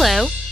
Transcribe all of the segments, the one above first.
Hello.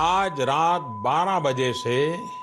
आज रात 12 बजे से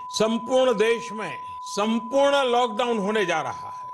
संपूर्ण देश में संपूर्ण लॉकडाउन होने जा रहा है।